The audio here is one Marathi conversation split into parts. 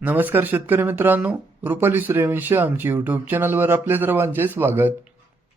नमस्कार शेतकरी मित्रांनो रुपाली सूर्यवंशी आमची यूट्यूब चॅनलवर आपल्या सर्वांचे स्वागत.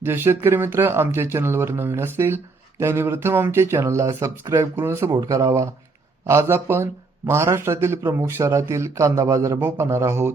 जे शेतकरी मित्र आमच्या चॅनलवर नवीन असतील त्यांनी प्रथम आमच्या चॅनलला सबस्क्राईब करून सपोर्ट करावा. आज आपण महाराष्ट्रातील प्रमुख शहरातील कांदा बाजार भाव पाहणार आहोत.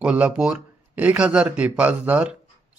कोल्हापूर एक हजार ते पाच हजार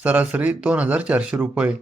सरासरी दोन हजार चारशे रुपये.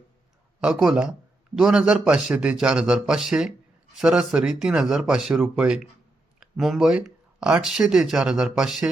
अकोला दोन हजार पाचशे ते चार हजार पाचशे सरासरी तीन हजार पाचशे रुपये. मुंबई आठशे ते चार हजार पाचशे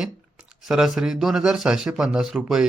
सरासरी दोन हजार सहाशे पन्नास रुपये.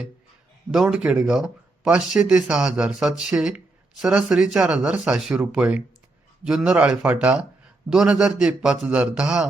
दौंड केडगाव पाचशे ते सहा हजार सातशे सरासरी चार हजार सहाशे रुपये. जुन्नर आळेफाटा दोन हजार ते पाच हजार दहा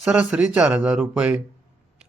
सरासरी चार हजार रुपये.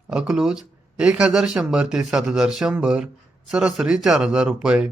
अकलूज एक हजार शंभर ते सात हजार शंभर सरासरी चार हजार रुपये.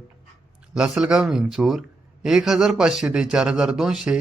लासलगाव विंचूर एक हजार पाचशे ते चार हजार दोनशे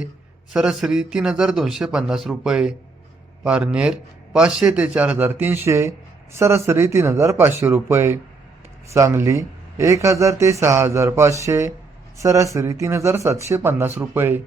सरासरी तीन हजार दोनशे पन्नास रुपये. पारनेर पाचशे ते चार हजार तीनशे सरासरी तीन हजार पाचशे रुपये. सांगली एक हजार ते सहा हजार पाचशे सरासरी तीन हजार सातशे पन्नास रुपये.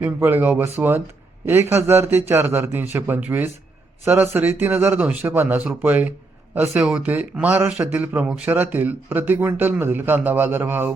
पिंपळगाव बसवंत एक हजार ते चार हजार तीनशे पंचवीस सरासरी तीन हजार दोनशे पन्नास रुपये. असे होते महाराष्ट्रातील प्रमुख शहरातील प्रति क्विंटलमधील कांदा बाजार भाव